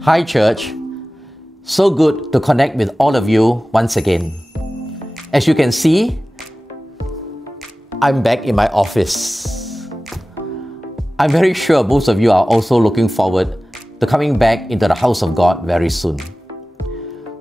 Hi, church. So good to connect with all of you once again. As you can see, I'm back in my office. I'm very sure most of you are also looking forward to coming back into the house of God very soon.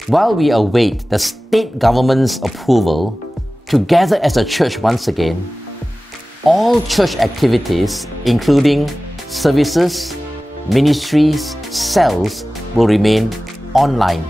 While we await the state government's approval to gather as a church once again, all church activities, including services, ministries, cells, will remain online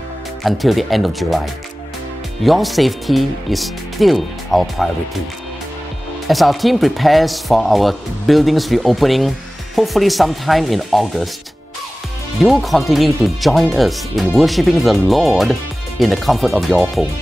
until the end of July. Your safety is still our priority. As our team prepares for our building's reopening, hopefully sometime in August, you continue to join us in worshiping the Lord in the comfort of your home.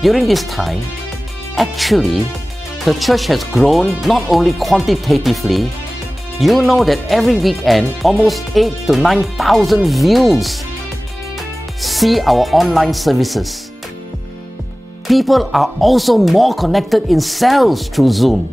During this time, actually, the church has grown not only quantitatively you know that every weekend, almost 8 to 9,000 views see our online services. People are also more connected in cells through Zoom.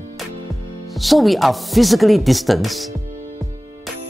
So we are physically distanced,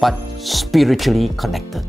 but spiritually connected.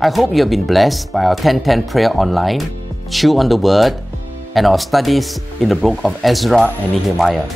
I hope you have been blessed by our 1010 prayer online, Chew on the Word, and our studies in the book of Ezra and Nehemiah.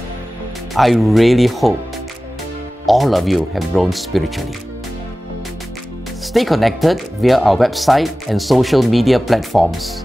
I really hope all of you have grown spiritually. Stay connected via our website and social media platforms.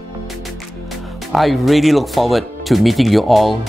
I really look forward to meeting you all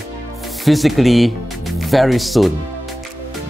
physically very soon.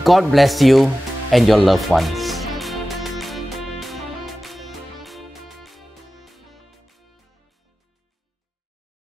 God bless you and your loved ones.